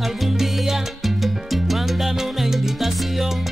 Algún día, mándame una invitación,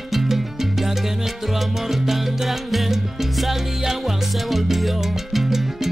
ya que nuestro amor tan grande, sal y agua se volvió.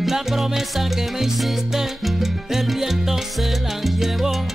La promesa que me hiciste, el viento se la llevó,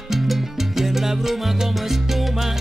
y en la bruma como espuma,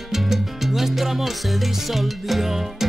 nuestro amor se disolvió.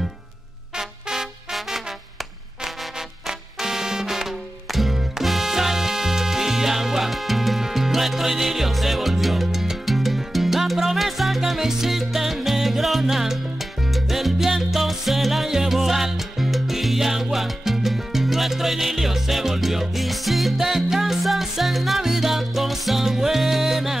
Navidad, cosa buena,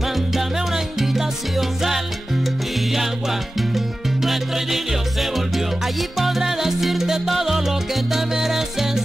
mándame una invitación. Sal y agua, nuestro idilio se volvió. Allí podré decirte todo lo que te mereces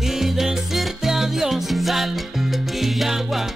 y decirte adiós. Sal y agua,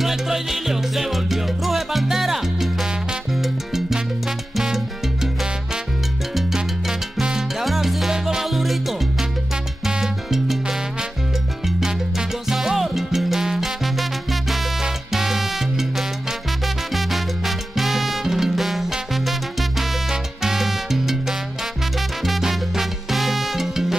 nuestro idilio se volvió. Ruge Pantera. Y ahora sí vengo madurito.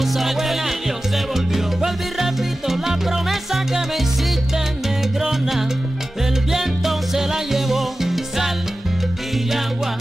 Cosa buena. se volvió. Vuelvo y repito la promesa que me hiciste, negrona. El viento se la llevó. Sal y agua,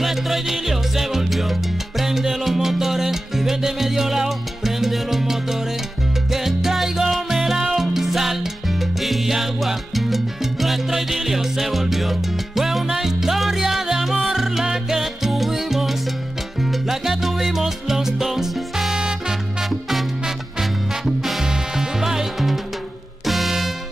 nuestro idilio se volvió. Prende los motores y ven de medio lado. Prende los motores que traigo melao. Sal y agua, nuestro idilio se volvió.